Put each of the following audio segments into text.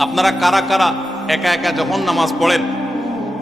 আপনারা কারা কারা একা একা যখন নামাজ পড়েন,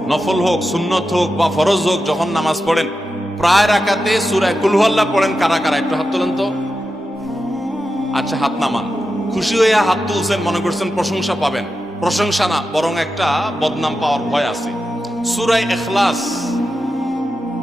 নফল হোক, সুন্নত হোক বা ফরজ হোক, যখন নামাজ পড়েন, প্রায় রাকাতে সুরায় কুলহল্লা পড়েন কারা কারা? একটু হাত তোলেন তো। আচ্ছা হাত নামান। খুশি হইয়া হাত তুলছেন, মনে করছেন প্রশংসা পাবেন। প্রশংসা না, বরং একটা বদনাম পাওয়ার ভয় আছে। সুরাই এখলাস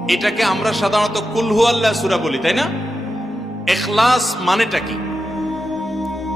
এটাকে আমরা সাধারণত কুলহু আল্লাহ সুরা বলি, তাই না? এখলাস মানেটা কি?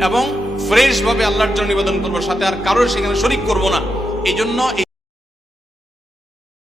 এবং ফ্রেশভাবে আল্লাহর জন্য নিবেদন করব, সাথে আর কারোর সেখানে শরিক করব না। এই জন্য